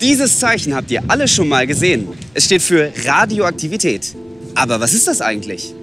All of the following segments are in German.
Dieses Zeichen habt ihr alle schon mal gesehen. Es steht für Radioaktivität. Aber was ist das eigentlich?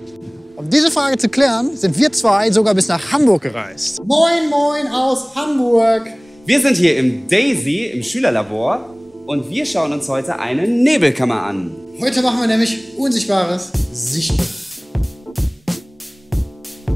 Um diese Frage zu klären, sind wir zwei sogar bis nach Hamburg gereist. Moin, moin aus Hamburg. Wir sind hier im Daisy, im Schülerlabor, und wir schauen uns heute eine Nebelkammer an. Heute machen wir nämlich Unsichtbares sichtbar.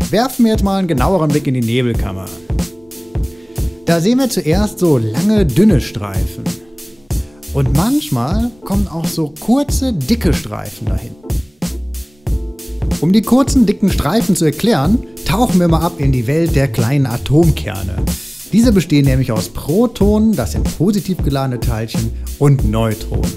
Werfen wir jetzt mal einen genaueren Blick in die Nebelkammer. Da sehen wir zuerst so lange, dünne Streifen. Und manchmal kommen auch so kurze, dicke Streifen dahin. Um die kurzen, dicken Streifen zu erklären, tauchen wir mal ab in die Welt der kleinen Atomkerne. Diese bestehen nämlich aus Protonen, das sind positiv geladene Teilchen, und Neutronen.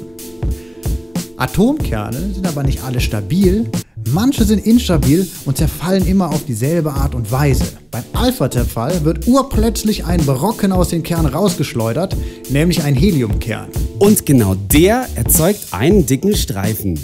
Atomkerne sind aber nicht alle stabil, Manche sind instabil und zerfallen immer auf dieselbe Art und Weise. Beim Alpha-Zerfall wird urplötzlich ein Brocken aus dem Kern rausgeschleudert, nämlich ein Heliumkern. Und genau der erzeugt einen dicken Streifen.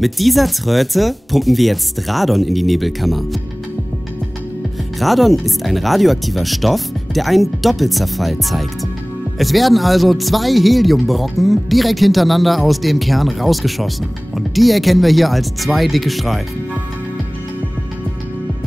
Mit dieser Tröte pumpen wir jetzt Radon in die Nebelkammer. Radon ist ein radioaktiver Stoff, der einen Doppelzerfall zeigt. Es werden also zwei Heliumbrocken direkt hintereinander aus dem Kern rausgeschossen. Und die erkennen wir hier als zwei dicke Streifen.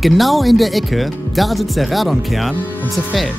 Genau in der Ecke, da sitzt der Radonkern und zerfällt.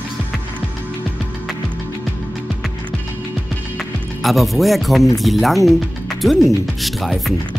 Aber woher kommen die langen, dünnen Streifen?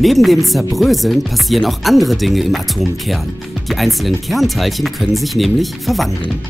Neben dem Zerbröseln passieren auch andere Dinge im Atomkern. Die einzelnen Kernteilchen können sich nämlich verwandeln.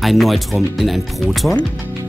Ein Neutron in ein Proton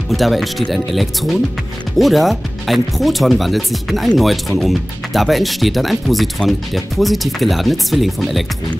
und dabei entsteht ein Elektron oder ein Proton wandelt sich in ein Neutron um. Dabei entsteht dann ein Positron, der positiv geladene Zwilling vom Elektron.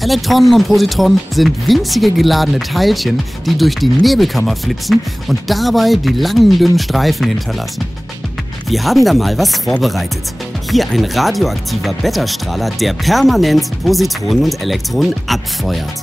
Elektronen und Positronen sind winzige geladene Teilchen, die durch die Nebelkammer flitzen und dabei die langen dünnen Streifen hinterlassen. Wir haben da mal was vorbereitet. Hier ein radioaktiver Beta-Strahler, der permanent Positronen und Elektronen abfeuert.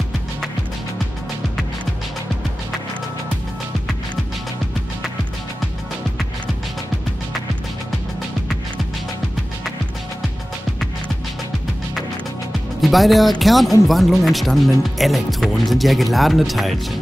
Die bei der Kernumwandlung entstandenen Elektronen sind ja geladene Teilchen.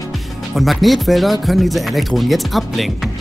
Und Magnetfelder können diese Elektronen jetzt ablenken.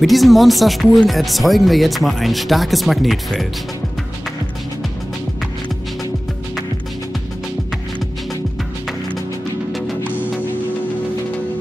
Mit diesen Monsterspulen erzeugen wir jetzt mal ein starkes Magnetfeld.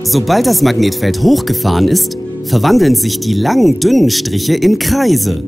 Sobald das Magnetfeld hochgefahren ist, verwandeln sich die langen, dünnen Striche in Kreise.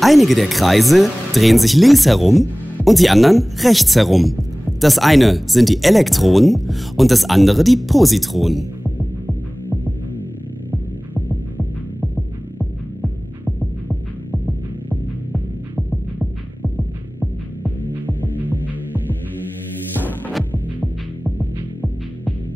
Einige der Kreise drehen sich links herum und die anderen rechts herum. Das eine sind die Elektronen und das andere die Positronen.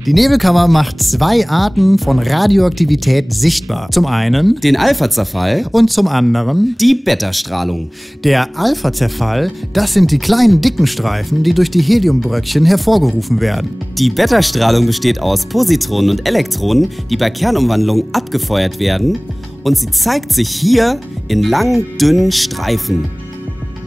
Die Nebelkammer macht zwei Arten von Radioaktivität sichtbar. Zum einen den Alpha-Zerfall und zum anderen die Beta-Strahlung. Der Alpha-Zerfall, das sind die kleinen dicken Streifen, die durch die Heliumbröckchen hervorgerufen werden. Die Beta-Strahlung besteht aus Positronen und Elektronen, die bei Kernumwandlung abgefeuert werden und sie zeigt sich hier in langen, dünnen Streifen.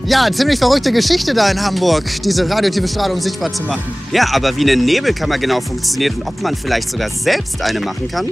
Ja, ziemlich verrückte Geschichte da in Hamburg, diese radioaktive Strahlung sichtbar zu machen. Ja, aber wie eine Nebelkammer genau funktioniert und ob man vielleicht sogar selbst eine machen kann,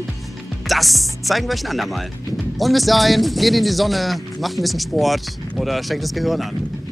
das zeigen wir euch ein andermal. Und bis dahin, geht in die Sonne, macht ein bisschen Sport oder steckt das Gehirn an.